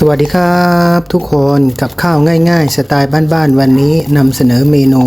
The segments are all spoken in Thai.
สวัสดีครับทุกคนกับข้าวง่ายๆ สไตล์บ้านๆวันนี้นำเสนอเมนู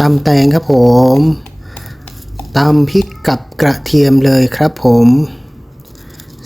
ตำแตงครับผมตำพริกกับกระเทียมเลยครับผม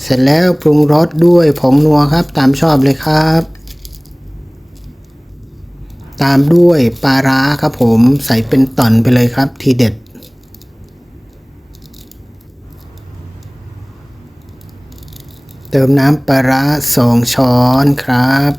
เสร็จแล้วปรุงรสด้วยผงนัวครับตามชอบเลยครับ ตามด้วยปลาร้าครับผมใส่เป็นต่อนไปเลยครับทีเด็ด เติมน้ำปลาร้าสองช้อนครับ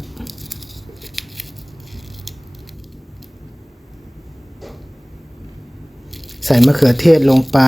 ใส่มะเขือเทศลงไป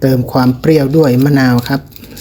เติมความเปรี้ยวด้วยมะนาวครับ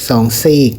สองซีก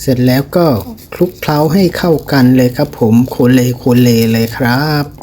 เสร็จแล้วก็คลุกเคล้าให้เข้ากันเลยครับผมโคเลโคเลเลยครับ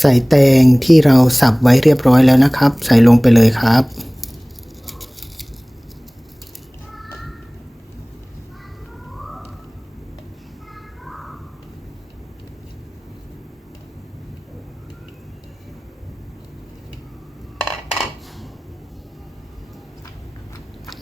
ใส่แตงที่เราสับไว้เรียบร้อยแล้วนะครับ ใส่ลงไปเลยครับ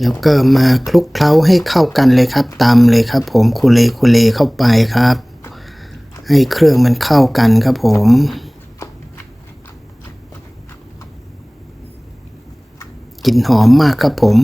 แล้วก็มาคลุกเคล้าให้เข้ากันเลยครับตำเลยครับ ผมคูเลคูเลเข้าไปครับ ให้เครื่องมันเข้ากันครับผม กลิ่นหอมมากครับผม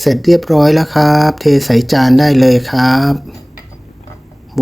เสร็จเรียบร้อยแล้วครับ เทใส่จานได้เลยครับ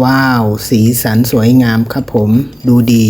ว้าว สีสันสวยงามครับผม ดูดี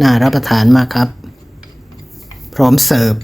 น่ารับประทานมากครับ พร้อมเสิร์ฟ